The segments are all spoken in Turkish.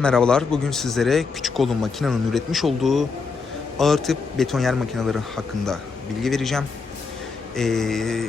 Merhabalar. Bugün sizlere küçük olun makinenin üretmiş olduğu ağır tip betonyer makineleri hakkında bilgi vereceğim. Ee,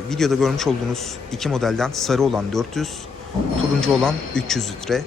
videoda görmüş olduğunuz iki modelden sarı olan 400, turuncu olan 300 litre.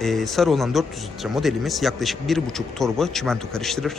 Ee, sarı olan 400 litre modelimiz yaklaşık 1,5 torba çimento karıştırır.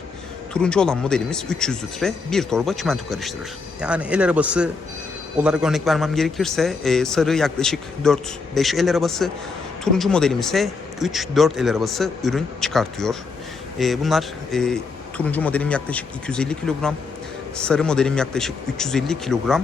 Turuncu olan modelimiz 300 litre 1 torba çimento karıştırır. Yani el arabası olarak örnek vermem gerekirse e, sarı yaklaşık 4-5 el arabası, turuncu modelim ise 3-4 el arabası ürün çıkartıyor. E, bunlar e, turuncu modelim yaklaşık 250 kilogram, sarı modelim yaklaşık 350 kilogram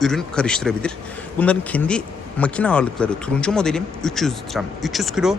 ürün karıştırabilir. Bunların kendi makine ağırlıkları turuncu modelim 300 litrem 300 kilo,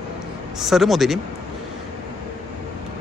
sarı modelim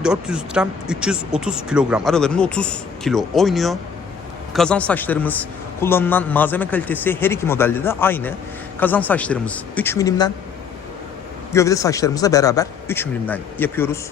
400 litrem 330 kilogram aralarında 30 kilo oynuyor. Kazan saçlarımız kullanılan malzeme kalitesi her iki modelde de aynı. Kazan saçlarımız 3 milimden gövde saçlarımızla beraber 3 milimden yapıyoruz.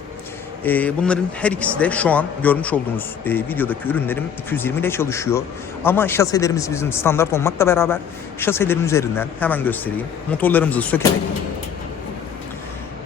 Ee, bunların her ikisi de şu an görmüş olduğunuz e, videodaki ürünlerim 220 ile çalışıyor. Ama şaselerimiz bizim standart olmakla beraber şaselerin üzerinden hemen göstereyim. Motorlarımızı sökerek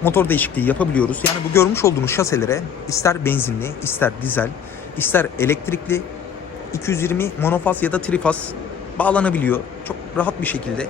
motor değişikliği yapabiliyoruz. Yani bu görmüş olduğunuz şaselere ister benzinli, ister dizel, ister elektrikli 220 monofaz ya da trifaz bağlanabiliyor. Çok rahat bir şekilde.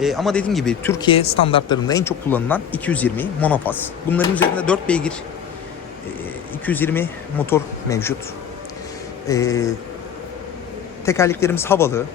Ee, ama dediğim gibi Türkiye standartlarında en çok kullanılan 220 monofaz. Bunların üzerinde 4 beygir e, 220 motor mevcut. Ee, tekerleklerimiz havalı,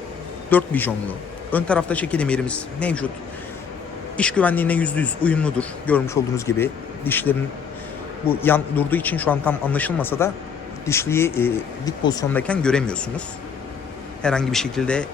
4 bijonlu. Ön tarafta çekim demirimiz mevcut. İş güvenliğine %100 uyumludur. Görmüş olduğunuz gibi dişlerin bu yan durduğu için şu an tam anlaşılmasa da dişliyi e, dik pozisyondayken göremiyorsunuz. Herhangi bir şekilde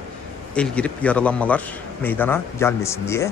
el girip yaralanmalar meydana gelmesin diye.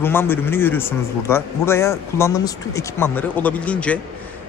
Rulman bölümünü görüyorsunuz burada. Buraya kullandığımız tüm ekipmanları olabildiğince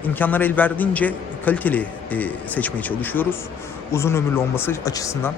imkanlar el verdiğince kaliteli e, seçmeye çalışıyoruz. Uzun ömürlü olması açısından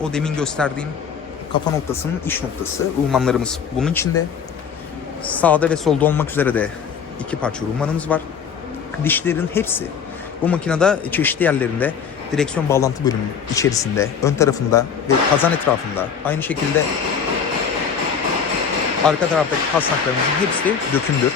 o demin gösterdiğim kafa noktasının iş noktası. Rulmanlarımız bunun içinde. Sağda ve solda olmak üzere de iki parça rulmanımız var. Dişlerin hepsi bu makinede çeşitli yerlerinde direksiyon bağlantı bölümü içerisinde, ön tarafında ve kazan etrafında aynı şekilde arka taraftaki kasnaklarımızın hepsi dökümdür.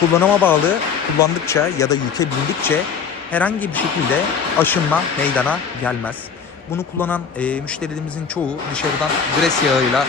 Kullanıma bağlı kullandıkça ya da yüke bindikçe herhangi bir şekilde aşınma meydana gelmez. Bunu kullanan e, müşterilerimizin çoğu dışarıdan gres yağıyla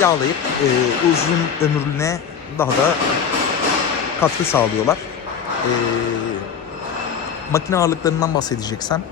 yağlayıp e, uzun ömürlüğüne daha da katkı sağlıyorlar. E, makine ağırlıklarından bahsedeceksem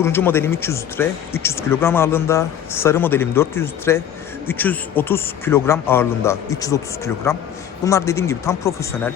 turuncu modelim 300 litre 300 kilogram ağırlığında sarı modelim 400 litre 330 kilogram ağırlığında 330 kilogram. Bunlar dediğim gibi tam profesyonel.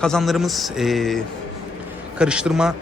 Kazanlarımız e, karıştırma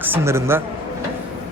kısımlarında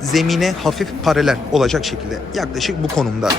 zemine hafif paralel olacak şekilde yaklaşık bu konumda.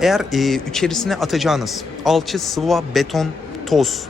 Eğer e, içerisine atacağınız alçı sıva beton toz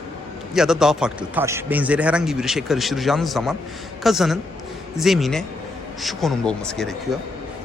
ya da daha farklı taş benzeri herhangi bir şey karıştıracağınız zaman kazanın zemine şu konumda olması gerekiyor.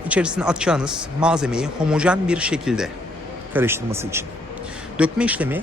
İçerisine atacağınız malzemeyi homojen bir şekilde karıştırması için. Dökme işlemi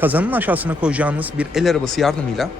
kazanın aşağısına koyacağınız bir el arabası yardımıyla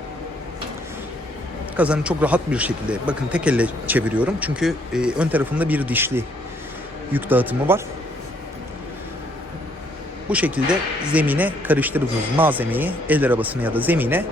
kazanı çok rahat bir şekilde bakın tek elle çeviriyorum çünkü e, ön tarafında bir dişli yük dağıtımı var. Bu şekilde zemine karıştırdığımız malzemeyi el arabasına ya da zemine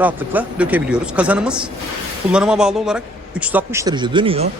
rahatlıkla dökebiliyoruz. Kazanımız kullanıma bağlı olarak 360 derece dönüyor.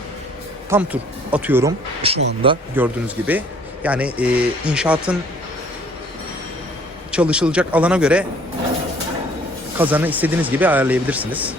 Tam tur atıyorum şu anda gördüğünüz gibi. Yani e, inşaatın çalışılacak alana göre kazanı istediğiniz gibi ayarlayabilirsiniz.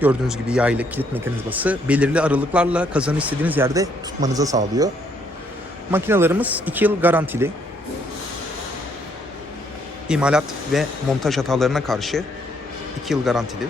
Gördüğünüz gibi yaylı kilit mekanizması belirli aralıklarla kazanı istediğiniz yerde tutmanıza sağlıyor. Makinalarımız 2 yıl garantili. İmalat ve montaj hatalarına karşı 2 yıl garantili.